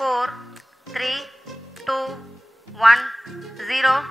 four, three, two, one, zero.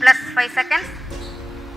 Plus five seconds.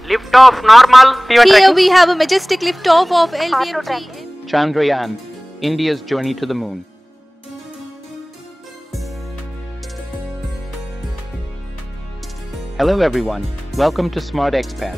Lift off normal. Here tracking. we have a majestic lift off of LVM-3. Chandrayaan, India's journey to the moon. Hello everyone, welcome to Smart Expat.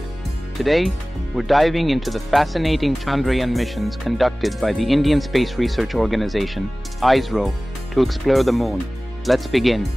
Today, we're diving into the fascinating Chandrayaan missions conducted by the Indian Space Research Organization, ISRO, to explore the moon. Let's begin.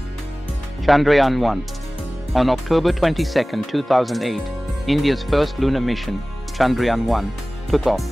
Chandrayaan 1. On October 22, 2008, India's first lunar mission, Chandrayaan 1, took off.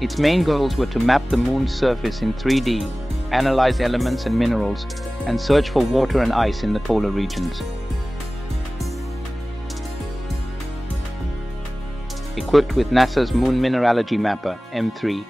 Its main goals were to map the moon's surface in 3D, analyze elements and minerals, and search for water and ice in the polar regions. Equipped with NASA's Moon Mineralogy Mapper, M3,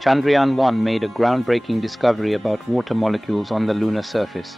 Chandrayaan 1 made a groundbreaking discovery about water molecules on the lunar surface.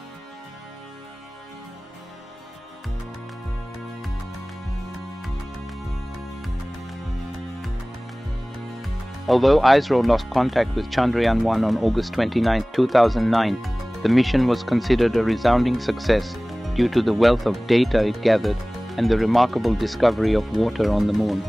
Although ISRO lost contact with Chandrayaan 1 on August 29, 2009, the mission was considered a resounding success due to the wealth of data it gathered and the remarkable discovery of water on the moon.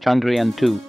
Chandrayaan 2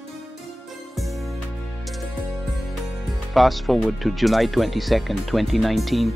Fast forward to July 22, 2019,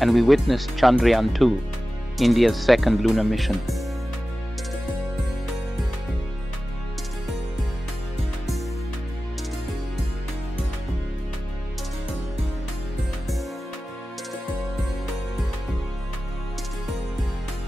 and we witnessed Chandrayaan 2, India's second lunar mission.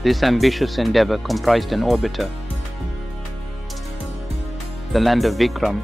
This ambitious endeavor comprised an orbiter, the lander Vikram,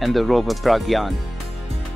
and the rover Pragyan.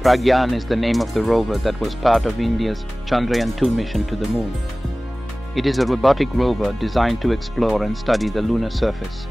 Pragyan is the name of the rover that was part of India's Chandrayaan 2 mission to the moon. It is a robotic rover designed to explore and study the lunar surface.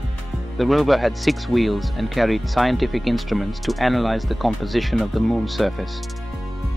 The rover had six wheels and carried scientific instruments to analyze the composition of the moon's surface.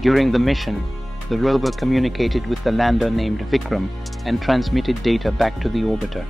During the mission, the rover communicated with the lander named Vikram and transmitted data back to the orbiter.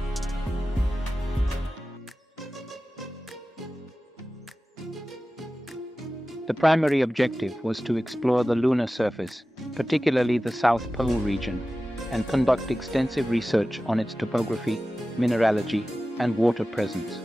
The primary objective was to explore the lunar surface, particularly the South Pole region, and conduct extensive research on its topography, mineralogy, and water presence.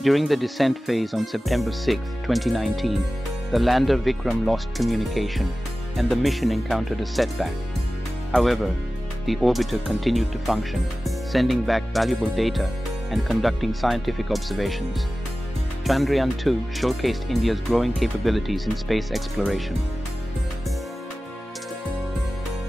During the descent phase on September 6, 2019, the lander Vikram lost communication and the mission encountered a setback. However, the orbiter continued to function, sending back valuable data and conducting scientific observations. Chandrayaan 2 showcased India's growing capabilities in space exploration.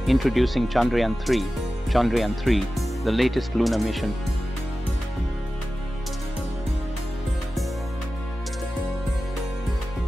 Introducing Chandrayaan 3, Chandrayaan 3, the latest lunar mission.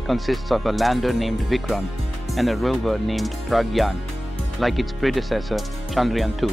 Consists of a lander named Vikram and a rover named Pragyan, like its predecessor, Chandrayaan 2.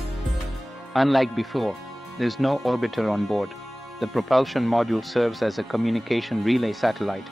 Unlike before, there's no orbiter on board. The propulsion module serves as a communication relay satellite.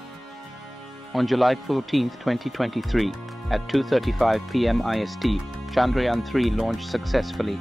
On July 14, 2023, at 2:35 p.m. IST, Chandrayaan 3 launched successfully,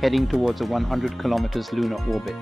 heading towards a 100 kilometers lunar orbit.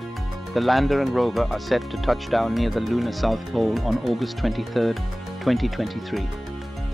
The lander and rover are set to touch down near the lunar south pole on August 23, 2023.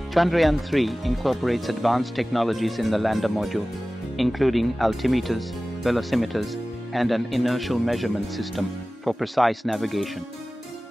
Chandrayaan 3 incorporates advanced technologies in the lander module, including altimeters, velocimeters, and an inertial measurement system for precise navigation.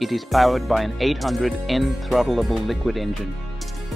It is powered by an 800N throttleable liquid engine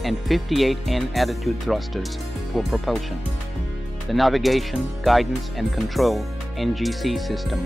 and 58N attitude thrusters for propulsion. The navigation, guidance, and control NGC system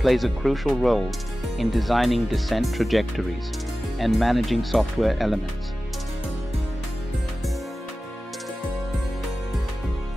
plays a crucial role in designing descent trajectories and managing software elements.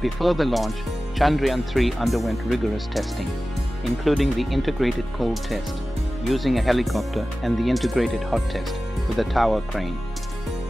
Before the launch, Chandrayaan 3 underwent rigorous testing, including the integrated cold test using a helicopter and the integrated hot test with a tower crane.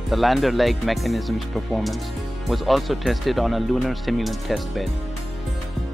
The lander leg mechanism's performance was also tested on a lunar simulant test bed.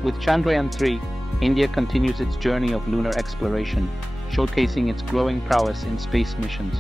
With Chandrayaan 3, India continues its journey of lunar exploration, showcasing its growing prowess in space missions.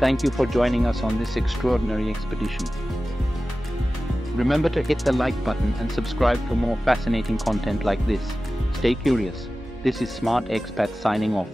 Thank you for joining us on this extraordinary expedition. Remember to hit the like button and subscribe for more fascinating content like this. Stay curious. This is Smart Expat signing off.